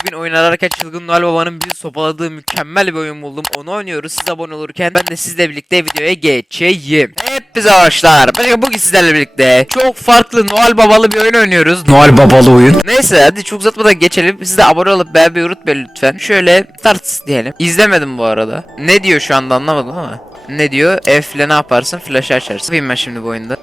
Bugün oyun ararken Çılgın Noel Baba'nın bizi sopaladığı mükemmel bir oyun buldum. Onu oynuyoruz. Siz abone olurken ben de sizle birlikte videoya geçeyim. Hepinize hoşlar. Başka bugün sizlerle birlikte çok farklı Noel Babalı bir oyun oynuyoruz. Noel Babalı oyun. Neyse hadi çok uzatmadan geçelim. Siz de abone olup beğenmeyi unutmayın lütfen. Şöyle start diyelim. İzlemedim bu arada. Ne diyor şu anda anlamadım ama. Ne diyor? F'le ne yaparsın? Flash açarsın. Yapayım ben şimdi bu oyunda.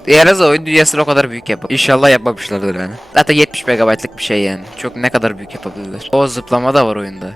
Yalnız oyun dünyasını o kadar büyük yapıp. İnşallah yapmamışlardır yani. Zaten 70 megabaytlık bir şey yani. Çok ne kadar büyük yapabilirler. O zıplama da var oyunda.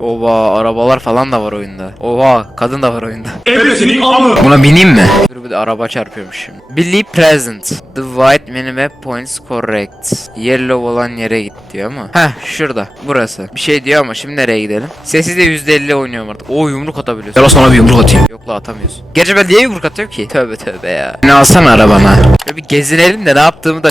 Oha arabalar falan da var oyunda. Oha kadın da var oyunda. Ebesinin amı. Buna bineyim mi? Dur bir de araba çarpıyormuş şimdi. Believe present. The white minimap points correct. Yellow olan yere git diyor ama. Heh şurada. Burası. Bir şey diyor ama şimdi nereye gidelim? Sessiz de %50 oynuyorum artık. Oo yumruk atabiliyorsun. Gel sana bir yumruk atayım. Yok la atamıyorsun. Gerçi ben niye yumruk atıyorum ki? Tövbe tövbe ya. Ne alsana arabana. Şöyle bir gezinelim de ne yaptığımı da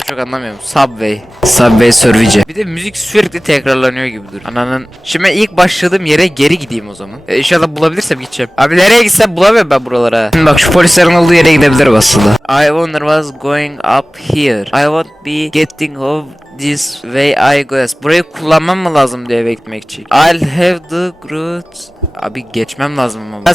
çok anlamıyorum. Subway. Subway Survice. Bir de müzik sürekli tekrarlanıyor gibi dur. Ananın. Şimdi ilk başladığım yere geri gideyim o zaman. E, inşallah bulabilirsem gideceğim. Abi nereye gitsem bulamıyorum ben buralara. Bak şu polislerin olduğu yere gidebilirim aslında. I wonder what's going up here. I won't be getting off this way I guess. Burayı kullanmam mı lazım diye gitmek için? I'll have the route. Abi geçmem lazım ama. Ha,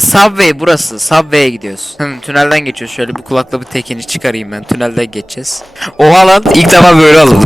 subway burası. Subway'e gidiyoruz. Hı, tünelden geçiyoruz. Şöyle bir kulakla bir tekini çıkarayım ben. Tünelden geçeceğiz. Oha lan ilk defa böyle oldu.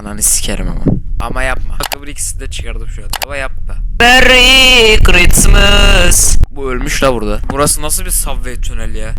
Ananı sikerim ama. Ama yapma. Ayakkabı ikisini de çıkardım şu an. Ama yapma. Merry Christmas. Bu ölmüş la burada. Burası nasıl bir subway tünel ya?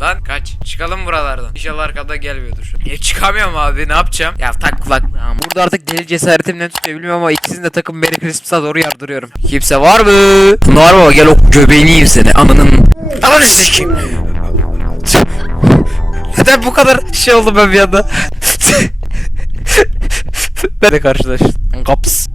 Lan kaç. Çıkalım buralardan. İnşallah arkamda gelmiyordur şu an. E, çıkamıyorum abi ne yapacağım? Ya tak kulaklığım. Burada artık deli cesaretim ne tutuyor bilmiyorum ama ikisini de takım Merry Christmas'a doğru yardırıyorum. Kimse var mı? Var mı? Gel o göbeğini yiyeyim seni. Ananın. Ananı sikeyim. Neden bu kadar şey oldu ben bir anda? Ben de karşılaştım. Kaps.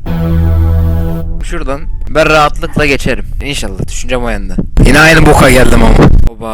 Şuradan ben rahatlıkla geçerim. İnşallah düşüncem o yanda. Yine aynı boka geldim ama. Oba.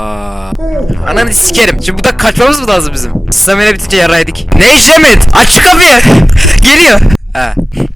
Ananı sikerim. Şimdi burada kaçmamız mı lazım bizim? Stamina bitince yaraydık. Ne işlemit? Aç kapıyı. Geliyor. Ha.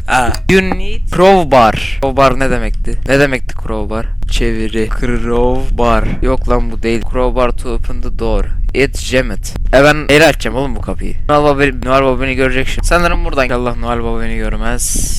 Ha. You need crowbar. Crowbar ne demekti? Ne demekti crowbar? Çeviri. Crowbar. Yok lan bu değil. Crowbar to open the door. It jammed. E ben el açacağım oğlum bu kapıyı. Noel Baba, beni- Noel Baba beni görecek şimdi. Sanırım buradan. Allah Noel Baba beni görmez.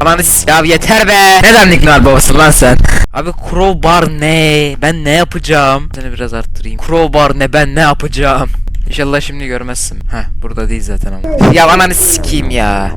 Ananı Ya yeter be. Ne demlik Noel Babası lan sen? Abi crowbar ne? Ben ne yapacağım? Seni biraz arttırayım. Crowbar ne? Ben ne yapacağım? İnşallah şimdi görmezsin. Heh burada değil zaten ama. Ya ananı sikeyim ya.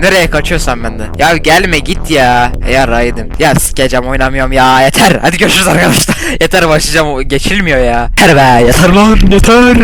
Nereye kaçıyorsan benden? Ya gelme git ya. Ya raydım. Ya sikeceğim oynamıyorum ya yeter. Hadi görüşürüz arkadaşlar. Yeter başlayacağım geçilmiyor ya. Yeter be yeter lan yeter.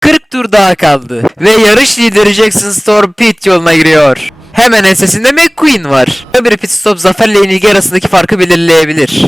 40 tur daha kaldı ve yarış lideri Jackson Storm pit yoluna giriyor. Hemen ensesinde McQueen var. Bir pit stop zaferle yenilgi arasındaki farkı belirleyebilir.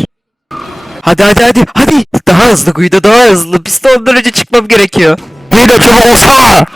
Hadi hadi hadi hadi. Daha hızlı Guido daha hızlı. Piste ondan önce çıkmam gerekiyor. Guido çabuk olsana.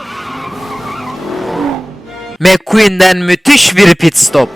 McQueen'den müthiş bir pit stop.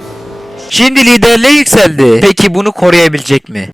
Şimdi liderliğe yükseldi. Peki bunu koruyabilecek mi?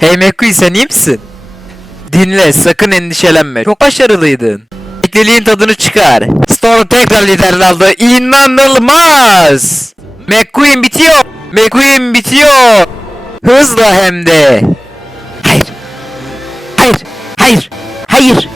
Hey McQueen sen iyi misin? Dinle sakın endişelenme. Çok başarılıydın. Beklediğin tadını çıkar. Storm tekrar liderliği aldı. İnanılmaz. McQueen bitiyor. McQueen bitiyor. Hızla hem de. Hayır. Hayır. Hayır. Hayır.